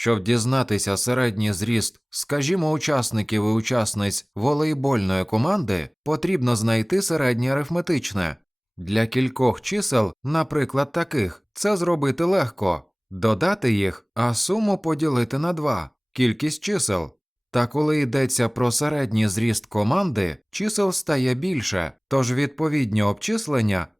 Щоб дізнатися середній зріст, скажімо, учасників і учасниць волейбольної команди, потрібно знайти середнє арифметичне. Для кількох чисел, наприклад, таких, це зробити легко додати їх, а суму поділити на 2 кількість чисел. Та коли йдеться про середній зріст команди, чисел стає більше, тож відповідні обчислення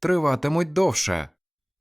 триватимуть довше.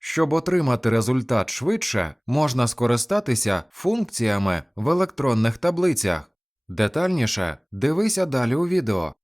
Щоб отримати результат швидше, можна скористатися функціями в електронних таблицях. Детальніше дивися далі у відео.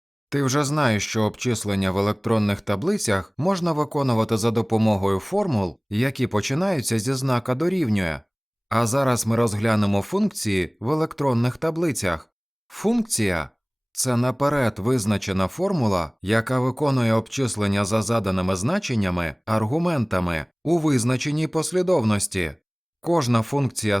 Ти вже знаєш, що обчислення в електронних таблицях можна виконувати за допомогою формул, які починаються зі знака дорівнює. А зараз ми розглянемо функції в електронних таблицях. Функція це наперед визначена формула, яка виконує обчислення за заданими значеннями аргументами у визначеній послідовності. Кожна функція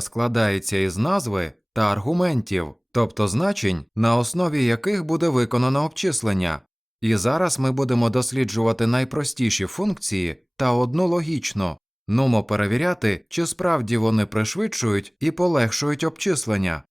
складається із назви та аргументів, тобто значень, на основі яких буде виконано обчислення. І зараз ми будемо досліджувати найпростіші функції та одну логічну. Нумо перевіряти, чи справді вони пришвидшують і полегшують обчислення.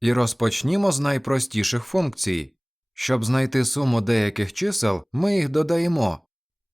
І розпочнімо з найпростіших функцій. Щоб знайти суму деяких чисел, ми їх додаємо.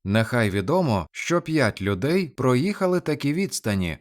Нехай відомо, що 5 людей проїхали такі відстані.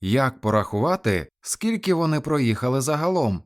Як порахувати, скільки вони проїхали загалом?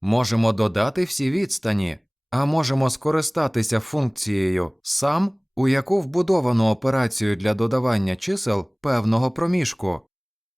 Можемо додати всі відстані, а можемо скористатися функцією сам, у яку вбудовано операцію для додавання чисел певного проміжку.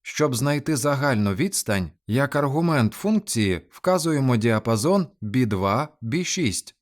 Щоб знайти загальну відстань, як аргумент функції вказуємо діапазон B2, B6.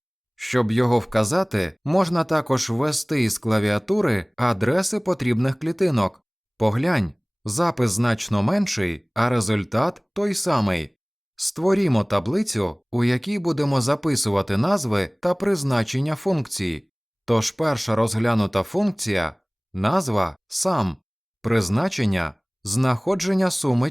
Щоб його вказати, можна також ввести із клавіатури адреси потрібних клітинок. Поглянь, запис значно менший, а результат той самий. Створімо таблицю, у якій будемо записувати назви та призначення функцій. Тож перша розглянута функція назва сам, призначення знаходження суми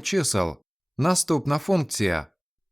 чисел. Наступна функція.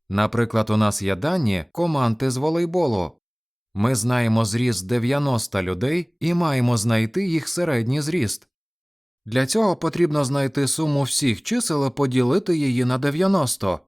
Наприклад, у нас є дані команди з волейболу. Ми знаємо зріст 90 людей і маємо знайти їх середній зріст. Для цього потрібно знайти суму всіх чисел і поділити її на 90.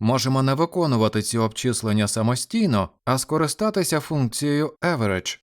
Можемо не виконувати ці обчислення самостійно, а скористатися функцією average.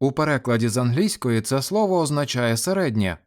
У перекладі з англійської це слово означає середнє.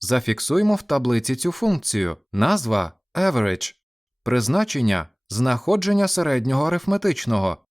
Зафіксуємо в таблиці цю функцію назва average, призначення знаходження середнього арифметичного.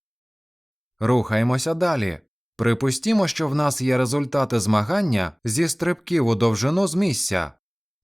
Рухаємося далі. Припустімо, що в нас є результати змагання зі стрибків у довжину з місця.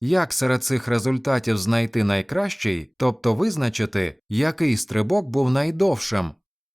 Як серед цих результатів знайти найкращий, тобто визначити, який стрибок був найдовшим?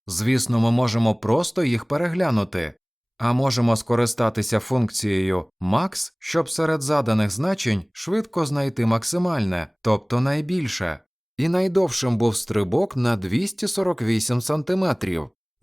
Звісно, ми можемо просто їх переглянути, а можемо скористатися функцією max, щоб серед заданих значень швидко знайти максимальне, тобто найбільше. І найдовшим був стрибок на 248 см.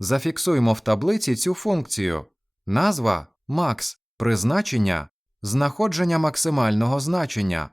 Зафіксуємо в таблиці цю функцію. Назва max, призначення знаходження максимального значення.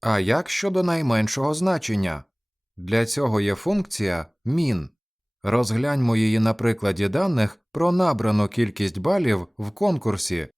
А як щодо найменшого значення? Для цього є функція min. Розгляньмо її на прикладі даних про набрану кількість балів в конкурсі,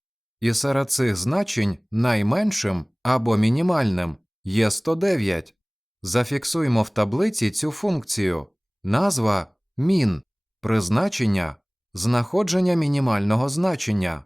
і серед цих значень найменшим або мінімальним є 109. Зафіксуємо в таблиці цю функцію. Назва min, призначення знаходження мінімального значення.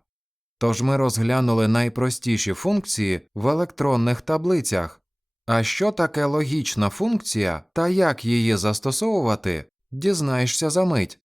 Тож ми розглянули найпростіші функції в електронних таблицях. А що таке логічна функція та як її застосовувати, дізнаєшся за мить.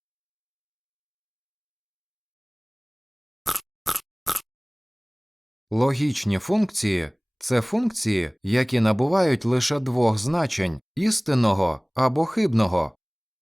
Логічні функції це функції, які набувають лише двох значень істинного або хибного.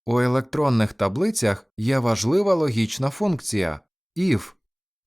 У електронних таблицях є важлива логічна функція if.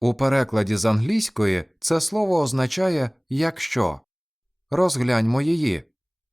У перекладі з англійської це слово означає якщо. Розгляньмо її.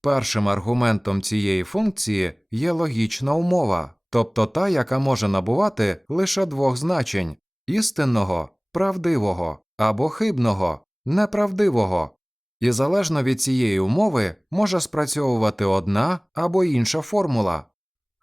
Першим аргументом цієї функції є логічна умова, тобто та, яка може набувати лише двох значень істинного, правдивого або хибного, неправдивого. І залежно від цієї умови може спрацьовувати одна або інша формула.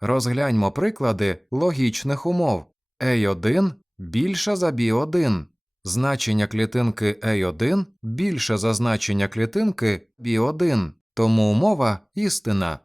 Розгляньмо приклади логічних умов. A1 більше за B1. Значення клітинки A1 більше за значення клітинки B1, тому умова істина.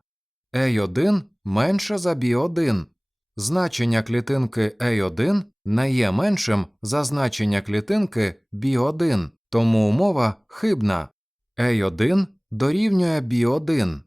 A1 менше за B1. Значення клітинки A1 не є меншим за значення клітинки B1, тому умова хибна. A1 дорівнює B1.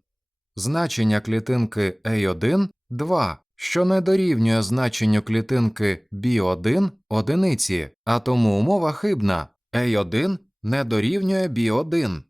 Значення клітинки A1 2, що не дорівнює значенню клітинки B1 одиниці, а тому умова хибна. A1 не дорівнює B1.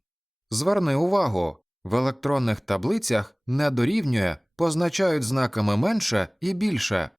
Зверни увагу, в електронних таблицях не дорівнює позначають знаками менше і більше.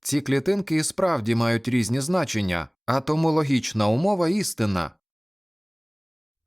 Ці клітинки і справді мають різні значення, а тому логічна умова істина.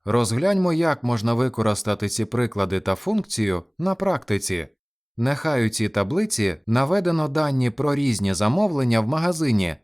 Розгляньмо, як можна використати ці приклади та функцію на практиці. Нехай у цій таблиці наведено дані про різні замовлення в магазині.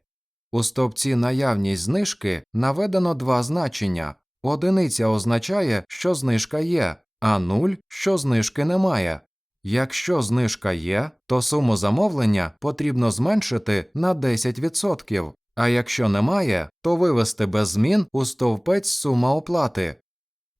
У стовпці наявність знижки наведено два значення. Одиниця означає, що знижка є, а нуль, що знижки немає. Якщо знижка є, то суму замовлення потрібно зменшити на 10%, а якщо немає, то вивести без змін у стовпець сума оплати.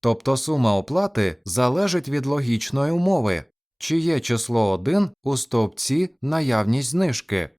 Тобто сума оплати залежить від логічної умови, чи є число 1 у стовпці наявність знижки.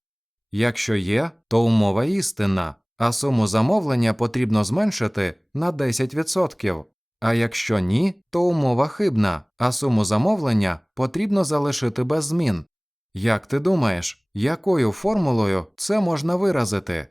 Якщо є, то умова істинна, а суму замовлення потрібно зменшити на 10%. А якщо ні, то умова хибна, а суму замовлення потрібно залишити без змін. Як ти думаєш, якою формулою це можна виразити?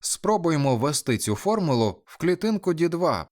Спробуємо ввести цю формулу в клітинку D2.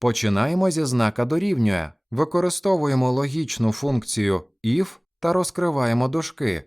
Починаємо зі знака дорівнює, використовуємо логічну функцію if та розкриваємо дужки.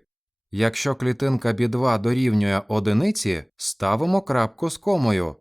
Якщо клітинка B2 дорівнює одиниці, ставимо крапку з комою.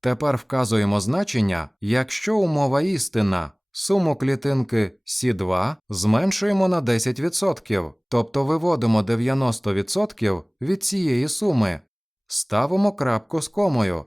Тепер вказуємо значення, якщо умова істина. Суму клітинки C2 зменшуємо на 10%, тобто виводимо 90% від цієї суми. Ставимо крапку з комою.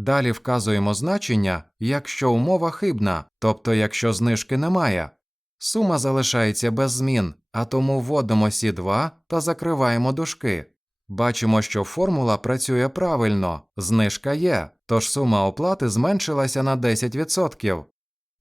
Далі вказуємо значення, якщо умова хибна, тобто якщо знижки немає. Сума залишається без змін, а тому вводимо C2 та закриваємо дужки. Бачимо, що формула працює правильно, знижка є, тож сума оплати зменшилася на 10%.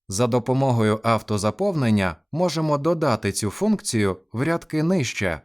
За допомогою автозаповнення можемо додати цю функцію в рядки нижче.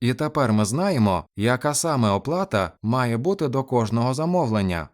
І тепер ми знаємо, яка саме оплата має бути до кожного замовлення.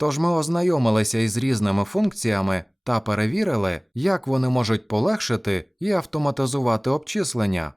Тож ми ознайомилися із різними функціями та перевірили, як вони можуть полегшити і автоматизувати обчислення.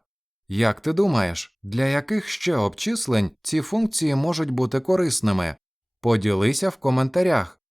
Як ти думаєш, для яких ще обчислень ці функції можуть бути корисними? Поділися в коментарях.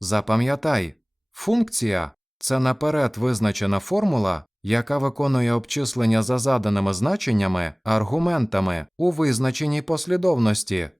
Запам'ятай, функція це наперед визначена формула, яка виконує обчислення за заданими значеннями, аргументами у визначеній послідовності.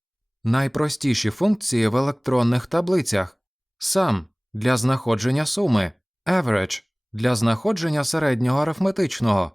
Найпростіші функції в електронних таблицях. Сам для знаходження суми, average для знаходження середнього арифметичного,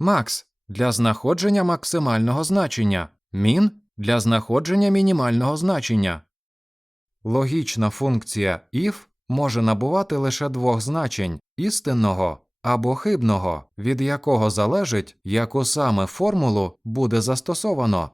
max для знаходження максимального значення, min для знаходження мінімального значення. Логічна функція if може набувати лише двох значень істинного або хибного, від якого залежить, яку саме формулу буде застосовано.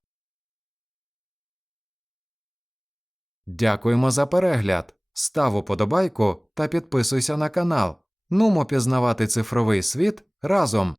Дякуємо за перегляд. Став уподобайку та підписуйся на канал. Нумо пізнавати цифровий світ разом.